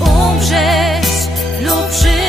umrzeć lub żyć.